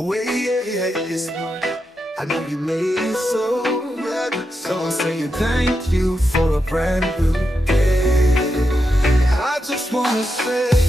Oh, yeah, yeah. I know you made it so right. So I'm saying thank you for a brand new day. I just wanna say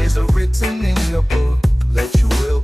days are written in your book will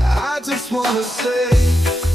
I just wanna say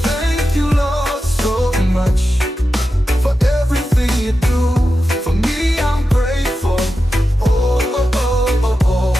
Thank you Lord so much For everything you do For me. I'm grateful. Oh, oh, oh, oh,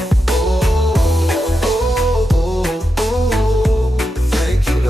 oh, oh, oh,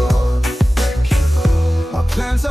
My plans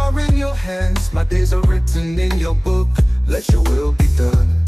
hands. My days are written in your book. Let your will be done.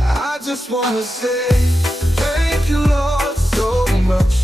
I just wanna say thank you, Lord, so much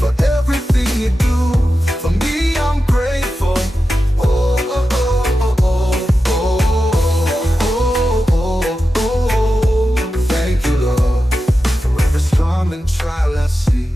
for everything you do. For me, I'm grateful. Thank you, Lord, for every storm and trial I see.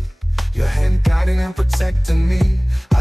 Your hand guiding and protecting me.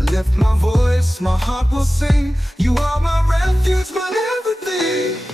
Lift my voice, my heart will sing. You are my refuge, my everything. Every